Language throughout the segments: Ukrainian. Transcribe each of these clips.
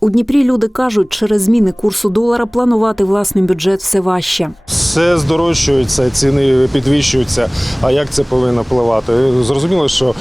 У Дніпрі люди кажуть, через зміни курсу долара планувати власний бюджет все важче. Все здорожчується, ціни підвищуються. А як це повинно впливати? Зрозуміло, що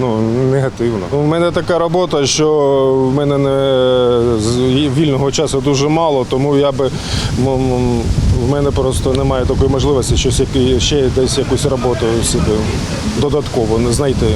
ну, негативно. У мене така робота, що в мене не вільного часу дуже мало, тому я би в мене просто немає такої можливості щось ще десь якусь роботу собі додатково не знайти.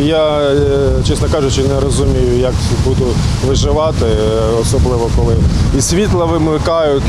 І я, е, чесно кажучи, не розумію, як буду виживати, е, особливо коли і світло вимикають.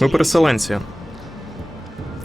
Ми переселенці.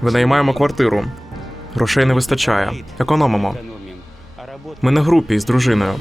Винаймаємо квартиру. Грошей не вистачає. Економимо. Ми на групі з дружиною.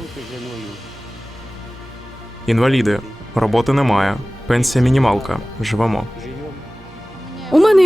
Інваліди. Роботи немає. Пенсія мінімалка. Живемо.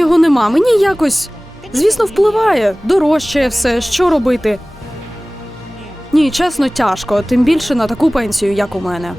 Його нема. Мені якось, звісно, впливає. Дорожчає все. Що робити? Ні, чесно, тяжко, тим більше на таку пенсію, як у мене.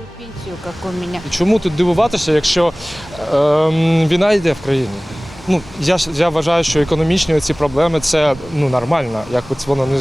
Чому тут дивуватися, якщо ем, війна йде в країні? Ну я ж- я вважаю, що економічні ці проблеми це ну нормально. Як от воно не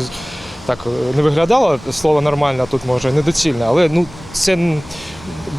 так е, не виглядало, слово нормально тут може недоцільне, але ну це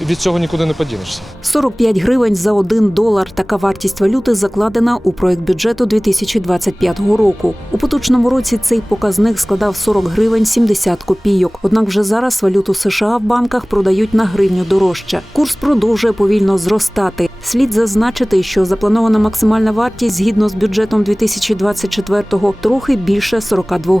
від цього нікуди не подінешся. 45 гривень за 1 долар. Така вартість валюти закладена у проект бюджету 2025 року. У поточному році цей показник складав 40 гривень 70 копійок. Однак вже зараз валюту США в банках продають на гривню дорожче. Курс продовжує повільно зростати. Слід зазначити, що запланована максимальна вартість згідно з бюджетом 2024-го трохи більше 42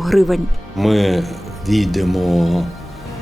гривень. Ми війдемо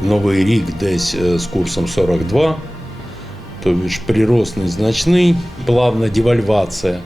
новий рік десь е, з курсом 42, тобто ж прирост незначний, плавна девальвація,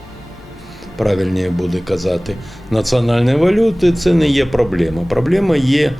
правильніше буде казати, національної валюти це не є проблема. Проблема є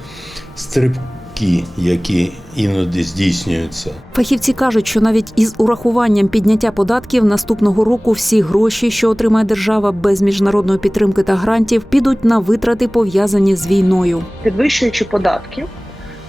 стрибки, які іноді здійснюються. Фахівці кажуть, що навіть із урахуванням підняття податків наступного року всі гроші, що отримає держава без міжнародної підтримки та грантів, підуть на витрати пов'язані з війною. підвищуючи податки,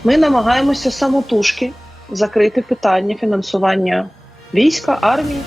ми намагаємося самотужки закрити питання фінансування війська, армії,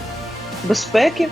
безпеки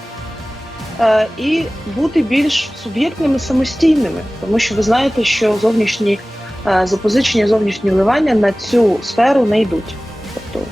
е, і бути більш суб'єктними самостійними, тому що ви знаєте, що зовнішні е, запозичення, зовнішні вливання на цю сферу не йдуть. Тобто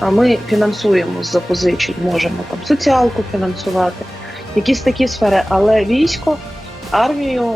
а ми фінансуємо з запозичень, можемо там соціалку фінансувати, якісь такі сфери, але військо армію,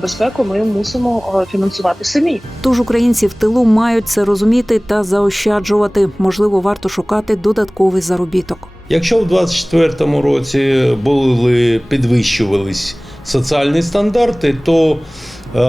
безпеку ми мусимо фінансувати самі. Тож українці в тилу мають це розуміти та заощаджувати. Можливо, варто шукати додатковий заробіток. Якщо в 2024 році були підвищувались соціальні стандарти, то е,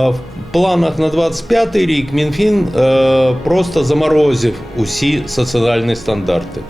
в планах на 2025 рік Мінфін е, просто заморозив усі соціальні стандарти.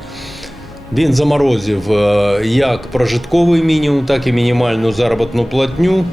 Він заморозив е, як прожитковий мінімум, так і мінімальну заробітну платню.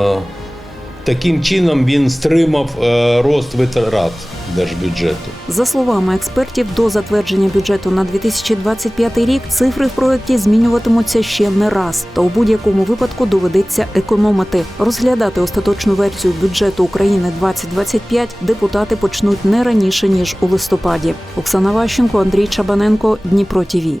Таким чином він стримав е, рост витрат держбюджету. За словами експертів, до затвердження бюджету на 2025 рік цифри в проєкті змінюватимуться ще не раз, та у будь-якому випадку доведеться економити. Розглядати остаточну версію бюджету України 2025 депутати почнуть не раніше ніж у листопаді. Оксана Ващенко, Андрій Чабаненко, Дніпро ТІВІ.